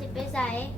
dịp bây giờ ấy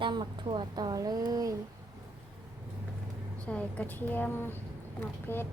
ตำหมักถั่วต่อเลย ใส่กระเทียมหมักเพชร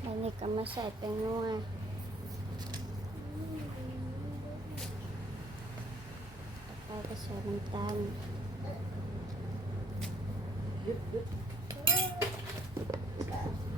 แล้วนี่ก็มาใส่แป้งนัวต่อไปก็ใส่น้ำตาลต่อ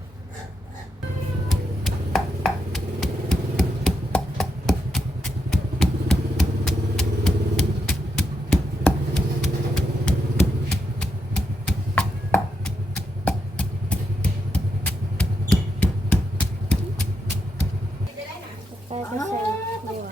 ไปใส่ถั่ว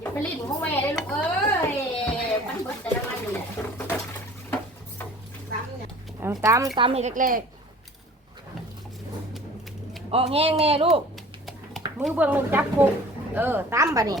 อย่าไปรีดหมูของแม่ได้ลูกเอ้ยมันเบิดแต่ละวันนี่แหละเอาตำตำให้เล็กๆ ออกแห้งแน่ลูก มือเบื้องหนึ่งจับคุกเออตำบะนี่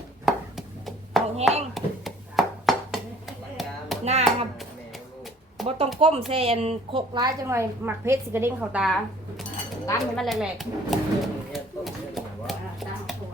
ออกแห้งหน้าครับบ่ต้องก้มเซนโคกร้ายจังหน่อยหมักเพชรสิกระเด้งเข้าตาตำให้มันแหลกๆอ่าตำถั่ว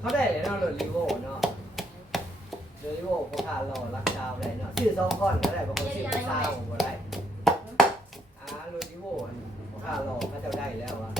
เขาได้เลยเนาะรถลีโวเนาะรถลีโวเขาพาเรารักชาวได้เนาะซื้อสองก้อนก็ได้บางคนซื้อเป็นซาวก็ได้อ่ารถลีโวเขาพาเราเขาจะได้แล้วอะ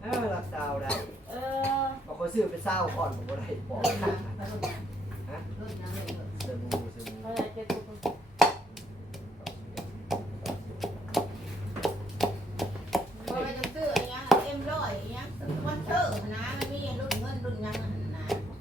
แม่ละเออรักชาวได้เออบางคนซื้อเป็นซาวก้อนผมก็ได้บอกฮะเสบู่เสบู่ เขาจะเก็บทุกคน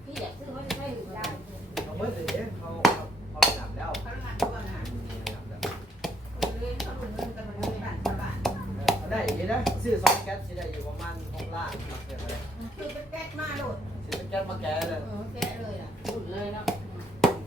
พี่อยากซื้อไม่ใช่หรือได้ เขาเมื่อเดี๋ยวเขาเขาหนับแล้วหนับแล้วได้อย่างนี้นะซื้อสองแก๊สจะได้อยู่ประมาณหก ล้านมาเกิดอะไรซื้อเป็นแก๊สมาแก๊สเลยสุดเลยเนาะ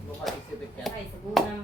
ลงมาอีกซื้อเป็นแก๊สใส่สบู่น้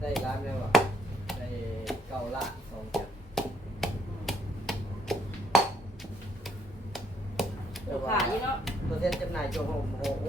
ได้ร้านแล้วอะได้เก้าล้านสองแก๊สำเดี๋ยวขาอยู่เนาะอตัวแทนจำหน่ายจงของโอ้โห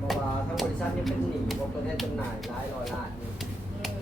บอกว่าทั้งบริษัทนี่เป็นหนีบอกตัวแทนจำหน่ายหลายร้อยล้านนี่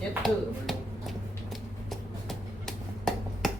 เจ็ดถือมันลง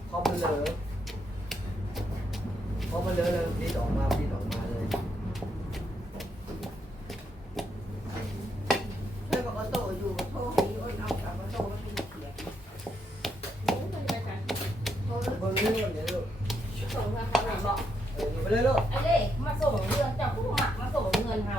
เขา มันเลอะเขามันเลอะเลยพีดออกมาพีดออกมาเลย เพื่อนบอกว่าโตอยู่โทรให้อ้นเอากลับมาโตมาเป็นเสียงโทร เบิ่งเรื่องเดี๋ยวลูก ส่งเงินเขาไหนบอก เอออยู่ไปเลยลูก ไอ้เด้มาส่งเงินเจ้าผู้หมักมาส่งเงินเฮา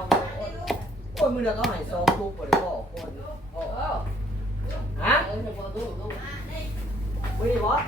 โอ้ยมือเดียวก็หายซองทุกคนพ่อคน เออ ฮะ เออเดี๋ยวบอกดูดู มือดีบอส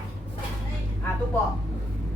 อะทุกบอก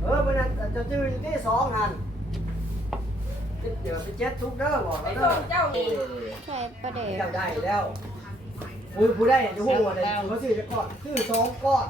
เออมันนั้นจะจืดอยู่ที่สองหันเดี๋ยวไปเจ็ดทุกเด้อบอกไปแล้วส่เด้องเจ้าเออีกอใช่ประเดี๋ยจำได้แล้วผู้ผู้ได้จะหูอะไรเขาซื้อจะก้อนซื้อสองก้อน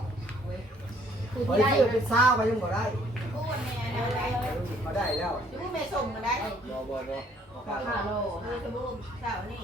คือเขาที่ได้ซื้อเป็นซาวไปยังบ่ได้โอ้ยแม่เอาไรเขาได้แล้วจะพูดแม่ส่งมาได้บ่บ่บ่บ่กล้าห้าโลเออจะพูดเจ้านี่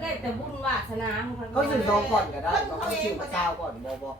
เล่แต่บุญวาสนาเขาซื้อสองก้อนก็ได้เขาซื้อเป็นซาวก่อนบ่บ่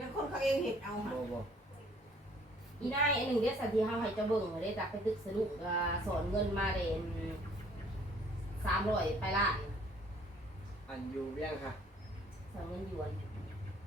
ยังคนเขาเองเห็ดเอาบ่บ่อีนายอันหนึ่งเดี๋ยวสันทีเฮาให้เจะเบิ่งได้จากไปตึกสนุกสอนเงินมาเด่นสามร้อยไปละอันอยู่เวียงค่ะ สอนเงินหยวน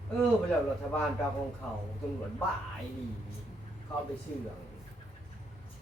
เออไปแล้วรัฐบาลปลาของเขาตำรวจบ่ายดี เขาไปเชื่อง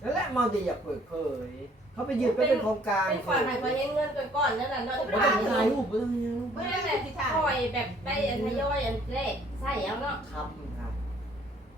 นั่นแหละมันจะอยากเปิดเผย เขาไปยืนไปเป็นโครงการเป็นฝ่ายให้ไปเห็นเงินก่อนก่อนนั่นน่ะเนาะไม่ต้องถ่ายรูปไม่ต้องยังไม่ได้แม่ที่ถ่ายคอยแบบไปอันทยอยอันเลขใส่เอาเนาะคำครับ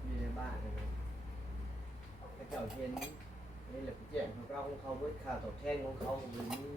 อยู่ในบ้านนะครับพระเจ้าเห็นนี่แหละผู้แจ้งของเราของเขาเบิดค่าตอบแทนของเขาบริมี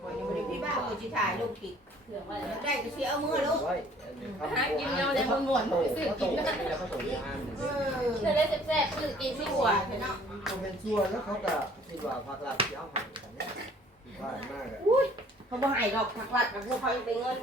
คนยังไม่ได้พี่บ้าคนที่ถ่ายลูกกิดเครื่องไว้ได้ก็เสียเอามือลูกไว้อันนี้ครับหากินเอาเลยมันหมดโตเขาโตแล้วเขาโตงานเอเนี่ยอเธอได้แซ่บๆคือกินสิหัวเนาะเขาเป็นส่วนแล้วเขาก็ คิดว่าภาครัฐที่เอาใหายกันเนี่ยคิดว่ามากอะอุ้ยเขาบ่ให้ดอกผักวัดกับพวกเขาเป็นเงิน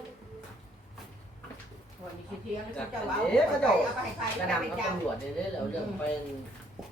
คนที่เที่ยงแล้วเจ้าเอาเอ๊ะเขาจะเอาไปให้ใครกระไปนำเป็นกับเจ้าตำรวจเนี่ยเราเรื่องเป็น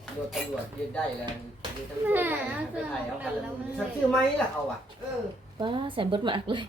ตำรวจตำรวจยืนได้แล้วยืนตำรวจได้ไปถ่ายเอากันแล้วฉันชื่อไหมล่ะเขาอะเออว้าใส่เบิดมากเลย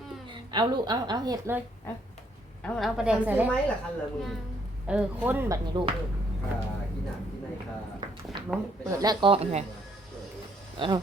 อืมเอาลูก เอา เอาเห็ดเลย เอา เอาเอาประแดฉังนใส่ชื่เลอยไหมล่ะคันละมึงยังเออ คนบัดนี้ลูก ค่ะกินหนักกินในค่ะน้องเปิดแล้วกล้องไงเอานี่ก็แทงโคตรคัน ละมือ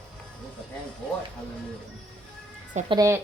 ใส่ประเดก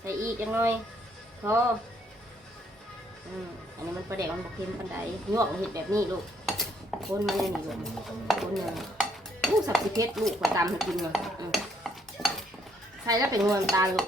ใส่อีกจังหน่อยพออืมอันนี้มันประเดกมันบกเค็มปันไดยวกเห็ดแบบนี้ลูกคนมันเนี่ยนี่ลูกคนเนี่ยลูกสับสิเพชรลูกมาตามให้กินเลยใส่แล้วเป็นงวนตาลูก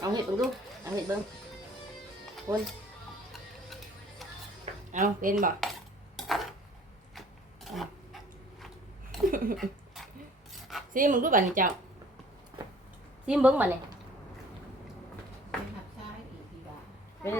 เอาเห็ดเบิ่งดูเอาเห็ดเบิ่งคนเอาเป็นบ่อืม ซีมึงดูบัดนี้เจ้าซีมเบิ่งบัดนี้หักซ้ายอีกทีบ้าเป็น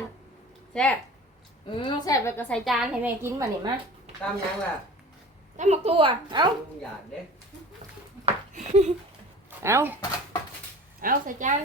แซ่บอืมแซ่บแล้วก็ใส่จานให้แม่กินบัดนี้มาตามยังล่ะตำหมักตัวเอาลุงอยากเด้เอาเอาใส่จาน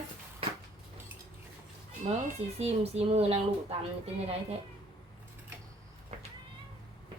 เบิ่งสีซิมสีมือนางลูกตำนี่เป็นยังไงแท้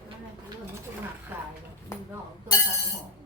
นั่นแหละคือเรื่องมันคือหักซ้ายแล้วมีน้องตัวทางหองมัน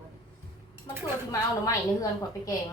มันคือว่าสิมาเอาหน่อไม้ในเรือนก่อนไปแกง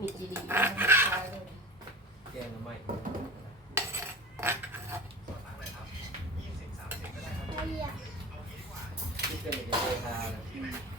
มีจีดีหักซ้ายเลยแกงทำไมไม่อยากที่เจอในเวทา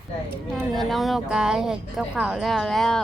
ได้นั่นนี่น้องโนกาเห็ดกับข้าวแล้วแล้ว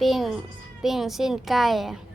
ปิ้งปิ้งสิ้นไก่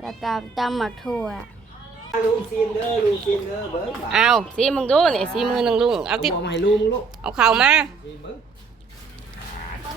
แล้วก็ตำหมักถั่วลุงซีนเด้อลุงซีนเด้อเบิ้งเอาซีมึงดูนี่ซีมือนางลุงเอาติดเอามาให้ลุงลูกเอาเข่าวมา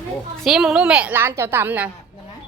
ซีนเบิ้งซีมึงดูแม่ร้านเจ้าตำนะนะ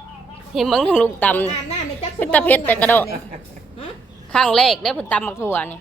เห็นมึงทางลูกตำนี่งานหน้าไม่จักเป็นตะเพ็ดแต่กระโดดครั้งแรกได้ผลตำหมักถั่วนี่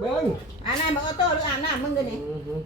เบิ้งอาบน้ำบอกออโต้หรืออาบน้ำมึงเดี๋ยวนี้อือหือ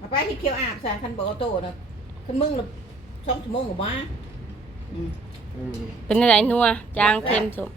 มาไปที่เคียวอาบสารคันบอกออโต้เนอะคันมึงละสองชั่วโมงกว่าอืมเป็นอะไรนัวจางเค็มสุก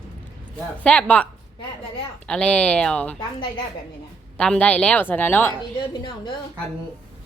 แล้วแซ่บบ่แค่ได้แล้วเอาแล้วจำได้ได้แบบนี้นะตำได้แล้วสนะเนาะดีเด้อพี่น้องเด้อกัน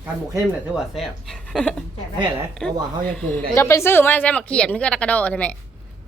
กันหมูเข้มเนี่ยถือว่าแซ่บแซ่บแซ่บเลยเพราะว่าเขายังปรุงได้จะไปซื้อมาใส่หมักเขียดนี่ก็ตะกระโดดใช่ไหม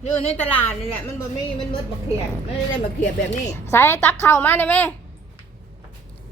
อยู่ในตลาดนี่แหละมันบ่มีมันมืดมะเขือไม่ได้มะเขือแบบนี้ใส่ตักเข้าวมาได้ไหม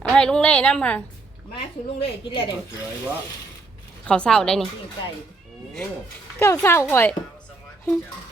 เอาให้ลุงเล่น้ำมามาซื้อลุงเล่กินแล้วเด้สวยวะข้าวเศร้าได้นี่กินไก่โอ้ข้าวเศร้าค่อย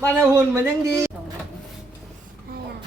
บ้านอาหุ่นมันยังดี สองอัน ไม่อยาก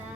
ปลาร้า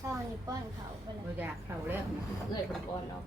ใส่ ข้าวนี่ป้อนเขาไปเลย บ่อยากเข้าแล้วเอื้อยคนก่อนเอา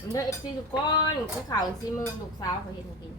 มันเด้อเอฟซีทุกคนก็ข่าวซีมือลูกสาวเขาเห็นให้กิน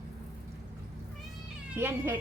เฮียนเฮ็ด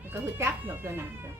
แล้วก็คือจักดอกตัวนั้นจ้ะ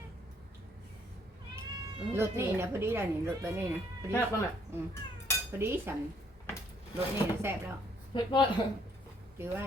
รถนี่นะพอดีแล้วนี่รถแบบนี้นะพอดีแซ่บบ้างอะอืมพอดีสันรถนี่นะแซ่บแล้วเผ็ดบ้างจื้อไว้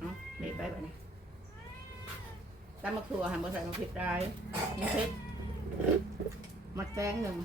เนาะเด็ดไปแบบนี้ตำมะขัวหั่นบะใส่มะพริกได้นี่เผ็ด มัดแป้งหนึ่ง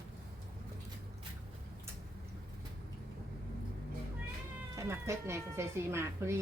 ใช้หมักเผ็ดไงก็ใส่ซีหมากพอดี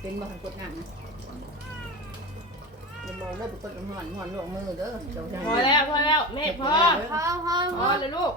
เป็นบ่หันกดน้ำนะอย่ามองเด้อเป็นกดน้ำห่อนห่อนลวกมือเด้อเจ้าชายพอแล้วพอแล้วแม่พอพ่อพ่อพพ่ออเลยลูก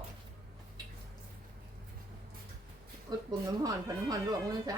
กดปุ่มน้ำห่อนผ่อนน้ำห่อนลวกมือซะ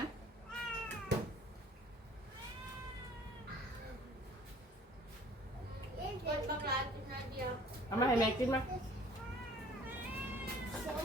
คนบางร้านกินน้ำเดียวเอามาให้แม่กินมากิน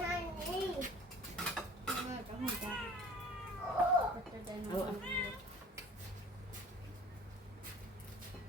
น้ำนี้แม่ก็หุ่นจักก็จะเดินมาคนเดียว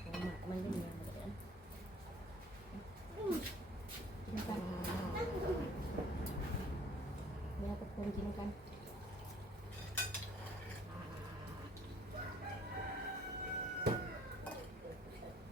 เอามามันเป็นยังไงเดี๋ยวกินกันแม่กับคนกินกัน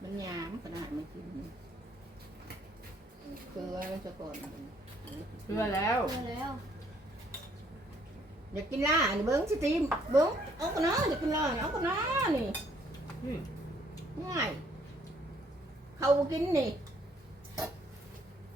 มันยามขนาดไม่กิน คือว่าเราจะก่อนเพื่อแล้วเอาแล้วอยากกินล่านี่เบิ้งสตรีมเบิ้งเอากันนะอยากกินล่านี่เอากันนะนี่อืมง่ายเขาบ่กินนี่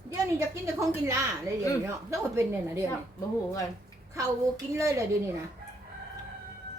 เดี๋ยวนี้จะกินแต่ของกินล่าเลยเดี๋ยวนี้เนาะแล้วก็เป็นเนี่ยนะเดี๋ยวนี้บ่หูกันเขาบ่กินเลยเลยเดี๋ยวนี้นะ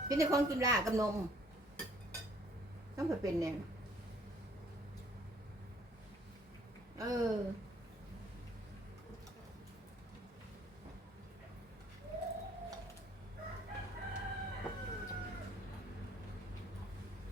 กินแต่ของกินล่ากับนมต้องไปเป็นเนี่ยเออ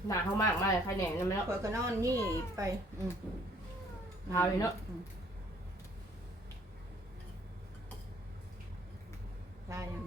หนาเขามากมากเลยใครแหน่ยังไม่เนาะคอยก็นอนนี่ไปอืมเท้าเลยเนาะอืมใช่ยัง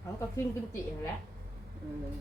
เขาก็ขึ้นขึ้นจิอยู่แล้วเออ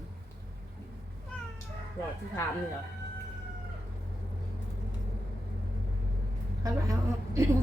หลอดที่ถามนี่เหรอเขาว่าเอา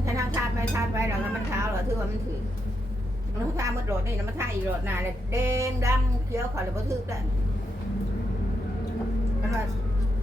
ถ้าทางทานไปทานไปแล้วมันเท้าเหรอถือว่ามันถือมันทามันโดดนี่แล้วมันทาอีกโดดหนาเลยแดงดำเขียวขาวเลยบ่ถือได้ มันว่า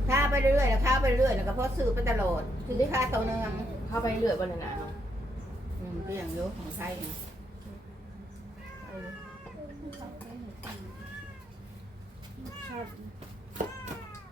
ทาไปเรื่อยๆแล้วทาไปเรื่อยๆแล้วก็พอซื้อไปตลอดซื้อได้ค่าเท่าเนืองเข้าไปเรื่อยบนหนาเนาะอืมก็อย่างโยของไทยนะเออ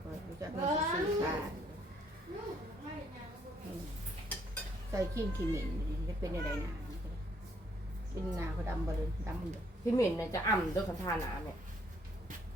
เปิดรู้จักมันซื้อค่าอืมใส่ขี้ขี้หมิ่นจะเป็นอะไรนะเป็นนาเขาดำไปเลดำมันเลยพี่หมิ่นเนี่ยจะอ่ำด้วยคันทาหนาเนี่ย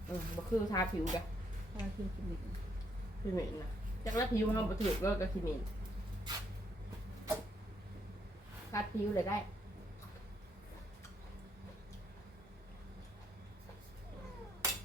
อืมบ่คือทาผิวกัน ใส่ขี้มขี้หมิ่นพี่หมิ่นนะจากแล้วผิวเขาบ่ถูกแล้วก็พี่หมิ่นคัดผิวเลยได้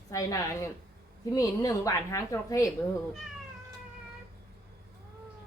ใส่หนาเนี่ยพี่หมิ่นหนึ่งหวานหางจระเข้เบอร์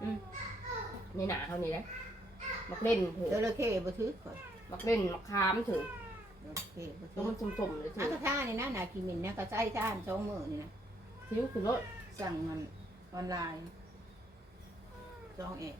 อืมในหนาเขานี่นะมักเล่นเถเดี๋ยวอะเราเข้บ่ถือก่อนมักเล่นมักคามเถอะเดี๋ยวเข้บ่แล้ถืวอมันจุ่มๆเลยเถอาอะกระท่านี่นะนากิมินนะก็ใส่ท่านสองมือนี่นะ ผิวคือรถสั่งมันออนไลน์สองเอ็ด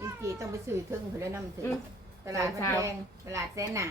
อีจีต้องไปซื้อทึ่งเพื่อน้ำถึงอืม ตลาดพระแพงตลาดแสนหนา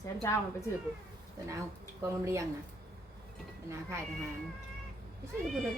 แซมเจ้ามันไปซื้อปุ๊บตลาดกองลำเลียงนะตลาดค่ายทหารไปซื้อกูเลย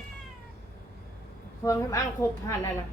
เพิ่งให้อ้างครบหันนั่นนะ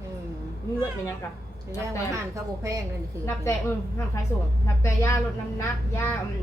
อืมมีเลือดมันยังกะ ถึงแม้ว่าห้านเขาโบแพงเลยถือนับแต่อืมห้ามขายส่งนับแต่ยาลดน้ำหนักยาอืม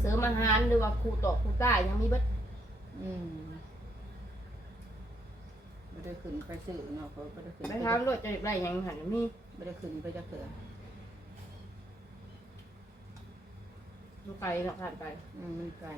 เสริมอาหารหรือว่าคูตอกคูต้ายังมีเบิดอืมไม่ได้ขึ้นไปซื้อเนาะเขาไม่ได้ขึ้นไปไปทำรถจะได้ยังหันมีไม่ได้ขึ้นไปจะเถื่อมันไกลเนาะผ่านไปอืมมันไกล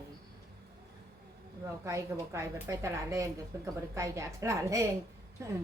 เราไกลกับบ่ไกลไปตลาดแรงกับเป็นกับบริไกลจากตลาดแรงอืม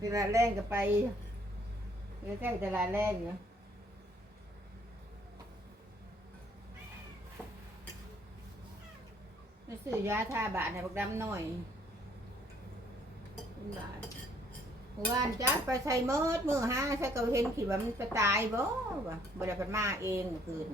ตลาดแรงก็ไป ใกล้ๆตลาดแรงเนาะไปซื้อยาทาบาทให้บักดำหน่อยบาทเมื่อวานจ้าไปใส่เมิดมือห้าใส่ก็เห็นขีดว่ามันจะตายบ่บ่ได้พันมาเองคืน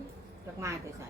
จักมาแต่ใส่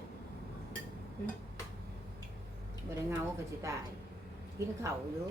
บ่ได้เงาก็สิตาย กินเข่าอยู่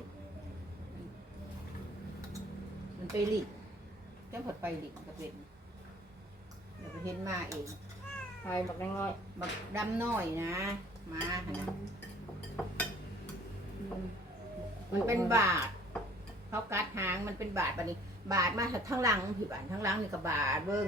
มันไปหลิ กจังผดไปหลิกก็เป็นเดี๋ยวไปเห็นมาเองไปบักน้อยบักดำน้อยนะมาหั่นนะๆมันเป็นบาทเขากัดหางมันเป็นบาทบัดนี้ บาทมาทั้งหลังพี่บานทั้งหลังนี่ก็บาทเบิ้ง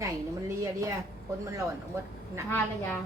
ไก่เนี่ยมันเลียเลียคนมันหล่อนออกหมดหนักทาและยา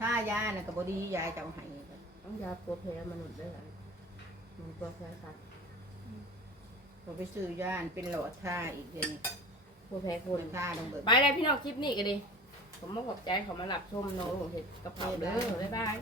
ถ้ายาน่ะก็บ่ดียายจะเอาให้ต้องยาตัวแพ้มนุษย์ด้วยกันมันตัวแพ้ค่ ผมไปซื้อยานเป็นหลอดท่าอีกเดือนนี้ผู้แพ้คคนนท่าลงเบิด ไปเลยพี่น้องคลิปนี้กันดิ ผมมาขอบใจเขามาหลับชมน้องเห็ดกระเพราเด้อบ๊ายบาย